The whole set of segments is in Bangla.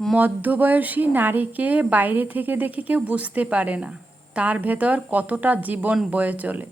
মধ্যবয়সী নারীকে বাইরে থেকে দেখে কেউ বুঝতে পারে না। তার ভেতর কতটা জীবন বয়ে চলে।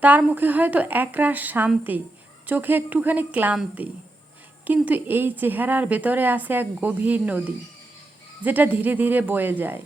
তার মুখে হয়তো একরাশ শান্তি, চোখে একটুখানি ক্লান্তি। কিন্তু এই চেহারার ভেতরে আছে এক গভীর নদী, যেটা ধীরে ধীরে বয়ে যায়।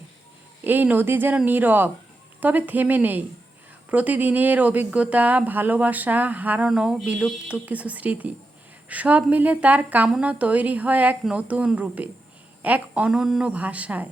এই নদী যেন নীরব, তবে থেমে নেই। প্রতিদিনের অভিজ্ঞতা, ভালোবাসা, হারানো, বিলুপ্ত কিছু স্মৃতি, সব মিলে তার কামনা তৈরি হয় এক নতুন রূপে। এক অনন্য ভাষায়।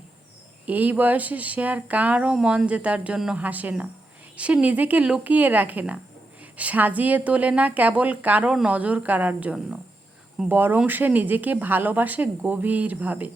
এই বয়সে সে আর কারও মন জেতার জন্য হাসে না। সে নিজেকে লুকিয়ে রাখে না। সাজিয়ে তোলে না কেবল কারও নজর কাড়ার জন্য। বরং সে নিজেকে ভালোবাসে গভীরভাবে।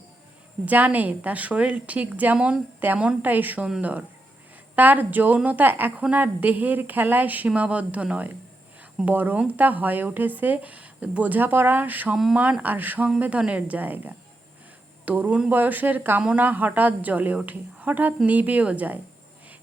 জানে তার শরীর ঠিক যেমন, তেমনটাই সুন্দর। তার যৌনতা এখন আর দেহের খেলায় সীমাবদ্ধ নয়। বরং তা হয়ে উঠেছে বোঝাপড়া, সম্মান আর সংবেদনের জায়গা। তরুণ বয়সের কামনা হঠাৎ জ্বলে ওঠে, হঠাৎ নিবেও যায়।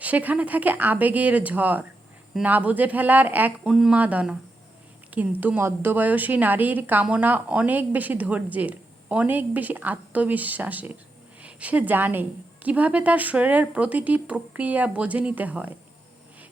সেখানে থাকে আবেগের ঝড়, না বুঝে ফেলার এক উন্মাদনা। কিন্তু মধ্যবয়সী নারীর কামনা অনেক বেশি ধৈর্যের, অনেক বেশি আত্মবিশ্বাসের। সে জানে কীভাবে তার শরীরের প্রতিটি প্রক্রিয়া বোঝে নিতে হয়।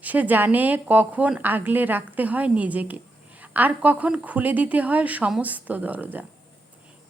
সে জানে কখন আগলে রাখতে হয় নিজেকে, আর কখন খুলে দিতে হয় সমস্ত দরজা।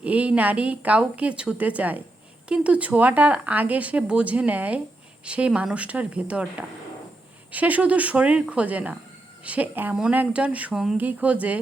এই নারী কাউকে ছুতে চায়, কিন্তু ছোঁয়াটার আগে সে বুঝে নেয় সেই মানুষটার ভেতরটা। সে শুধু শরীর খোঁজে না, সে এমন একজন সঙ্গী খোঁজে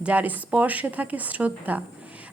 যার স্পর্শে থাকে শ্রদ্ধা,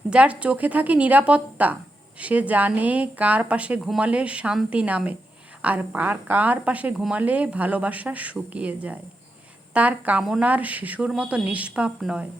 যার চোখে থাকে নিরাপত্তা। সে জানে কার পাশে ঘুমালে শান্তি নামে আর পার কার পাশে ঘুমালে ভালোবাসা শুকিয়ে যায়। তার কামনার শিশুর মতো নিষ্পাপ নয়।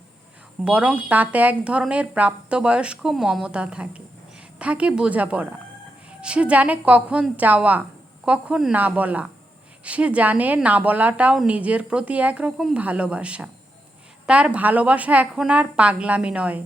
বরং তাতে এক ধরনের প্রাপ্তবয়স্ক মমতা থাকে থাকে বোঝাপড়া। সে জানে কখন চাওয়া, কখন না বলা। সে জানে না বলাটাও নিজের প্রতি একরকম ভালোবাসা। তার ভালোবাসা এখন আর পাগলামি নয়,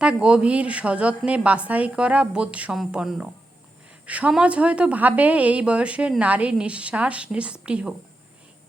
তা গভীর সযত্নে বাছাই করা বোধসম্পন্ন। সমাজ হয়তো ভাবে এই বয়সের নারীর নিঃশ্বাস নিস্পৃহ,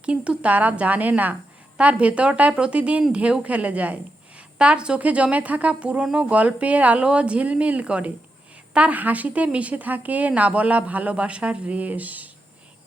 কিন্তু তারা জানে না, তার ভেতরটায় প্রতিদিন ঢেউ খেলে যায় তার চোখে জমে থাকা পুরনো গল্পের আলো ঝিলমিল করে। তার হাসিতে মিশে থাকে না বলা ভালোবাসার রেশ।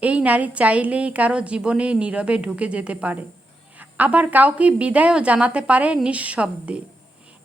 এই নারী চাইলেই কারও জীবনে নীরবে ঢুকে যেতে পারে। আবার কাউকে বিদায়ও জানাতে পারে নিঃশব্দে।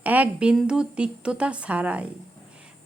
এক বিন্দু তিক্ততা ছাড়াই।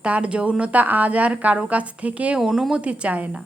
তার যৌনতা আজ আর কারও কাছ থেকে অনুমতি চায় না।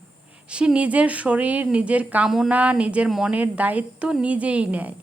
সে নিজের শরীর, নিজের কামনা, নিজের মনের দায়িত্ব নিজেই নেয়।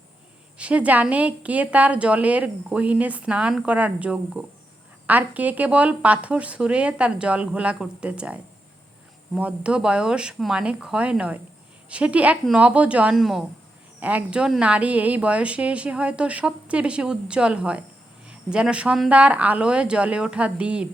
সে জানে কে তার জলের গহিনে স্নান করার যোগ্য, আর কে কেবল পাথর সুরে তার জল ঘোলা করতে চায়। মধ্য বয়স মানে ক্ষয় নয়, সেটি এক নবজন্ম। একজন নারী এই বয়সে এসে হয়তো সবচেয়ে বেশি উজ্জ্বল হয়, যেন সন্ধ্যার আলোয় জ্বলে ওঠা দ্বীপ,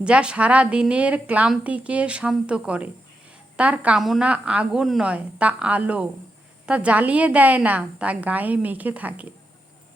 যা সারা দিনের ক্লান্তিকে শান্ত করে। তার কামনা আগুন নয়, তা আলো। তা জ্বালিয়ে দেয় না, তা গায়ে মেখে থাকে।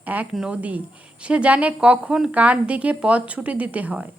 এক নদী, সে জানে কখন কার দিকে পথ ছুটে দিতে হয়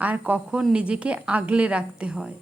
আর কখন নিজেকে আগলে রাখতে হয়।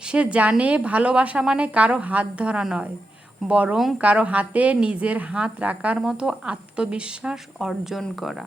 সে জানে ভালোবাসা মানে কারও হাত ধরা নয়, বরং কারও হাতে নিজের হাত রাখার মতো আত্মবিশ্বাস অর্জন করা।